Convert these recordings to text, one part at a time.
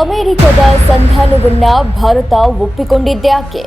ಅಮೆರಿಕದ ಸಂಧಾನವನ್ನ ಭಾರತ ಒಪ್ಪಿಕೊಂಡಿದ್ದ್ಯಾಕೆ?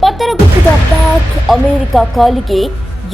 ಪತರಗುಪ್ಪಿದ ಪಾಕ್ ಅಮೆರಿಕ ಕಾಲಿಗೆ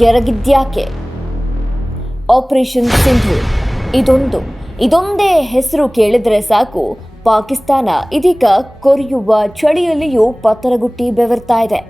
ಎರಗಿದ್ಯಾಕೆ ಆಪರೇಷನ್ ಸಿಂಧು. ಇದೊಂದು. ಇದೊಂದೇ ಹೆಸರು ಕೇಳಿದ್ರೆ ಸಾಕು. ಪಾಕಿಸ್ತಾನ ಇದೀಗ ಕೊರಿಯುವ ಚಳಿಯಲ್ಲಿಯೂ ಪತರಗುಟ್ಟಿ ಬೆವರ್ತಾ ಇದೆ.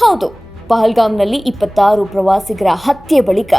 ಹೌದು, ಪಹಲ್ಗಾಮ್ನಲ್ಲಿ ಇಪ್ಪತ್ತಾರು ಪ್ರವಾಸಿಗರ ಹತ್ಯೆ ಬಳಿಕ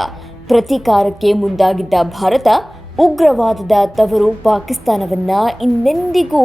ಪ್ರತೀಕಾರಕ್ಕೆ ಮುಂದಾಗಿದ್ದ ಭಾರತ ಉಗ್ರವಾದದ ತವರು ಪಾಕಿಸ್ತಾನವನ್ನ ಇನ್ನೆಂದಿಗೂ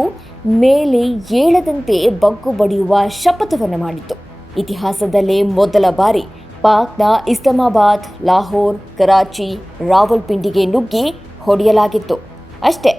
ಮೇಲೆ ಏಳದಂತೆ ಬಗ್ಗು ಬಡಿಯುವ ಶಪಥವನ್ನು ಮಾಡಿತು ಇತಿಹಾಸದಲ್ಲೇ ಮೊದಲ ಬಾರಿ ಪಾಕ್ನ ಇಸ್ಲಾಮಾಬಾದ್, ಲಾಹೋರ್, ಕರಾಚಿ, ರಾವಲ್ಪಿಂಡಿಗೆ ನುಗ್ಗಿ ಹೊಡೆಯಲಾಗಿತ್ತು. ಅಷ್ಟೇ,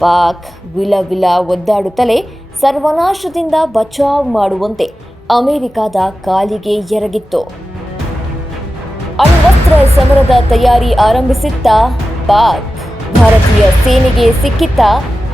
ಪಾಕ್ ವಿಲ ವಿಲ ಒದ್ದಾಡುತ್ತಲೇ ಸರ್ವನಾಶದಿಂದ ಬಚಾವ್ ಮಾಡುವಂತೆ ಅಮೆರಿಕದ ಕಾಲಿಗೆ ಎರಗಿತ್ತು. ಅಣ್ವಸ್ತ್ರ ಸಮರದ ತಯಾರಿ ಆರಂಭಿಸಿತ್ತ ಪಾಕ್ ಭಾರತೀಯ ಸೇನೆಗೆ ಸಿಕ್ಕಿತ್ತ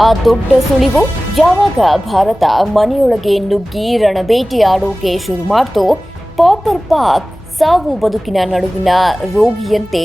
ಆ ದೊಡ್ಡ ಸುಳಿವು ಯಾವಾಗ ಭಾರತ ಮನೆಯೊಳಗೆ ನುಗ್ಗಿ ರಣಬೇಟೆ ಆಡೋಕೆ ಶುರು ಮಾಡ್ತೋ ಪಾಪರ್ ಪಾಕ್ ಸಾವು ಬದುಕಿನ ನಡುವಿನ ರೋಗಿಯಂತೆ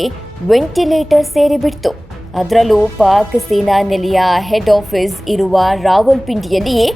ವೆಂಟಿಲೇಟರ್ ಸೇರಿಬಿಡ್ತು ಅದರಲ್ಲೂ ಪಾಕ್ ಸೇನಾ ನೆಲೆಯ ಹೆಡ್ ಆಫೀಸ್ ಇರುವ ರಾವಲ್ಪಿಂಡಿಯಲ್ಲಿಯೇ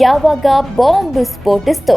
ಯಾವಾಗ ಬಾಂಬ್ ಸ್ಫೋಟಿಸ್ತೋ,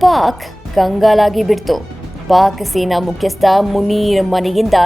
ಪಾಕ್ ಕಂಗಾಲಾಗಿ ಬಿಡ್ತು. ಪಾಕ್ ಸೇನಾ ಮುಖ್ಯಸ್ಥ ಮುನೀರ್ ಮನೆಯಿಂದ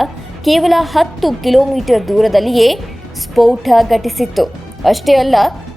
ಕೇವಲ ಹತ್ತು ಕಿಲೋಮೀಟರ್ ದೂರದಲ್ಲಿಯೇ ಸ್ಫೋಟ ಘಟಿಸಿತ್ತು. ಅಷ್ಟೇ ಅಲ್ಲ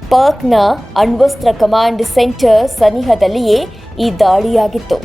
ಪಾಕ್ನ ಅಣ್ವಸ್ತ್ರ ಕಮಾಂಡ್ ಸೆಂಟರ್ ಸನಿಹದಲ್ಲಿಯೇ ಈ ದಾಳಿಯಾಗಿತ್ತು.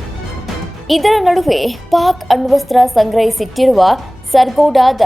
ಇದರ ನಡುವೆ ಪಾಕ್ ಅಣ್ವಸ್ತ್ರ ಸಂಗ್ರಹಿಸಿಟ್ಟಿರುವ ಸರ್ಗೋಡಾದ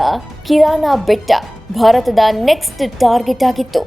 ಕಿರಾನಾ ಬೆಟ್ಟ ಭಾರತದ ನೆಕ್ಸ್ಟ್ ಟಾರ್ಗೆಟ್ ಆಗಿತ್ತು.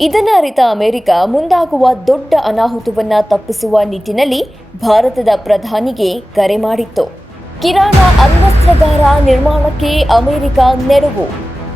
ಇದನ್ನ ಅರಿತ ಅಮೆರಿಕ ಮುಂದಾಗುವ ದೊಡ್ಡ ಅನಾಹುತವನ್ನ ತಪ್ಪಿಸುವ ನಿಟ್ಟಿನಲ್ಲಿ ಭಾರತದ ಪ್ರಧಾನಿಗೆ ಕರೆ ಮಾಡಿತ್ತು. ಕಿರಾಣ ಅಣ್ವಸ್ತ್ರಗಾರ ನಿರ್ಮಾಣಕ್ಕೆ ಅಮೆರಿಕ ನೆರವು.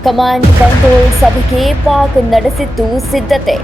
ಕಮಾಂಡ್ ಕಂಟ್ರೋಲ್ ಸಭೆಗೆ ಪಾಕ್ ನಡೆಸಿತ್ತು ಸಿದ್ಧತೆ.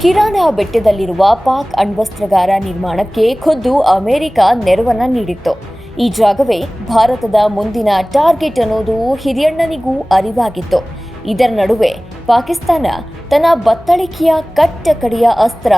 ಕಿರಾಣ ಬೆಟ್ಟದಲ್ಲಿರುವ ಪಾಕ್ ಅಣ್ವಸ್ತ್ರಗಾರ ನಿರ್ಮಾಣಕ್ಕೆ ಖುದ್ದು ಅಮೆರಿಕ ನೆರವನ್ನ ನೀಡಿತ್ತು. ಈ ಜಾಗವೇ ಭಾರತದ ಮುಂದಿನ ಟಾರ್ಗೆಟ್ ಅನ್ನೋದು ಹಿರಿಯಣ್ಣನಿಗೂ ಅರಿವಾಗಿತ್ತು. ಇದರ ನಡುವೆ ಪಾಕಿಸ್ತಾನ ತನ್ನ ಬತ್ತಳಿಕೆಯ ಕಟ್ಟ ಕಡಿಯ ಅಸ್ತ್ರ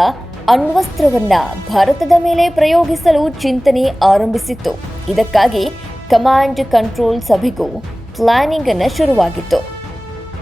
ಅಣ್ವಸ್ತ್ರವನ್ನ ಭಾರತದ ಮೇಲೆ ಪ್ರಯೋಗಿಸಲು ಚಿಂತನೆ ಆರಂಭಿಸಿತ್ತು. ಇದಕ್ಕಾಗಿ ಕಮಾಂಡ್ ಕಂಟ್ರೋಲ್ ಸಭೆಗೂ ಪ್ಲಾನಿಂಗ್ ಅನ್ನು ಶುರುವಾಗಿತ್ತು.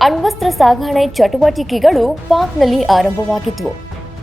ಅಣ್ವಸ್ತ್ರ ಸಾಗಣೆ ಚಟುವಟಿಕೆಗಳು ಪಾಕ್ನಲ್ಲಿ ಆರಂಭವಾಗಿದ್ವು.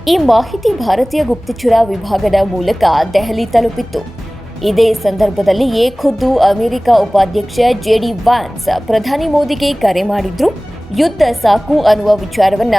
ಈ ಮಾಹಿತಿ ಭಾರತೀಯ ಗುಪ್ತಚರ ವಿಭಾಗದ ಮೂಲಕ ದೆಹಲಿ ತಲುಪಿತ್ತು. ಇದೇ ಸಂದರ್ಭದಲ್ಲಿಯೇ ಖುದ್ದು ಅಮೆರಿಕ ಉಪಾಧ್ಯಕ್ಷ ಜೆಡಿ ವಾನ್ಸ್ ಪ್ರಧಾನಿ ಮೋದಿಗೆ ಕರೆ ಮಾಡಿದ್ರು. ಯುದ್ಧ ಸಾಕು ಅನ್ನುವ ವಿಚಾರವನ್ನ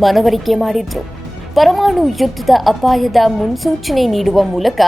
ಮನವರಿಕೆ ಮಾಡಿದ್ರು. ಪರಮಾಣು ಯುದ್ಧದ ಅಪಾಯದ ಮುನ್ಸೂಚನೆ ನೀಡುವ ಮೂಲಕ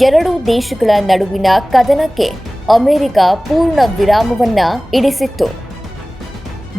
ಎರಡೂ ದೇಶಗಳ ನಡುವಿನ ಕದನಕ್ಕೆ ಅಮೆರಿಕ ಪೂರ್ಣ ವಿರಾಮವನ್ನ ಇಡಿಸಿತ್ತು.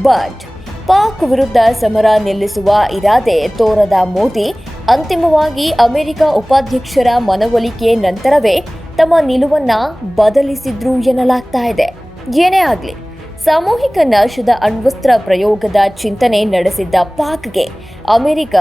ಬಟ್, ಪಾಕ್ ವಿರುದ್ಧ ಸಮರ ನಿಲ್ಲಿಸುವ ಇರಾದೆ ತೋರದ ಮೋದಿ ಅಂತಿಮವಾಗಿ ಅಮೆರಿಕ ಉಪಾಧ್ಯಕ್ಷರ ಮನವೊಲಿಕೆ ನಂತರವೇ ತಮ್ಮ ನಿಲುವನ್ನ ಬದಲಿಸಿದ್ರು ಎನ್ನಲಾಗ್ತಾ ಇದೆ. ಏನೇ ಆಗ್ಲಿ ಸಾಮೂಹಿಕ ನಾಶದ ಅಣ್ವಸ್ತ್ರ ಪ್ರಯೋಗದ ಚಿಂತನೆ ನಡೆಸಿದ್ದ ಪಾಕ್ಗೆ ಅಮೆರಿಕ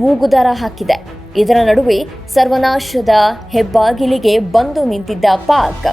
ಮೂಗುದಾರ ಹಾಕಿದೆ. ಇದರ ನಡುವೆ ಸರ್ವನಾಶದ ಹೆಬ್ಬಾಗಿಲಿಗೆ ಬಂದು ನಿಂತಿದ್ದ ಪಾಕ್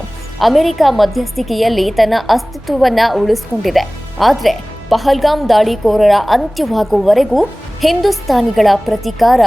ಅಮೆರಿಕ ಮಧ್ಯಸ್ಥಿಕೆಯಲ್ಲಿ ತನ್ನ ಅಸ್ತಿತ್ವವನ್ನ ಉಳಿಸಿಕೊಂಡಿದೆ. ಆದರೆ ಪಹಲ್ಗಾಮ್ ದಾಳಿಕೋರರ ಅಂತ್ಯವಾಗುವವರೆಗೂ ಹಿಂದೂಸ್ತಾನಿಗಳ ಪ್ರತೀಕಾರ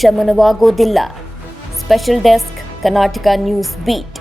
ಶಮನವಾಗೋದಿಲ್ಲ. Special desk Karnataka news beat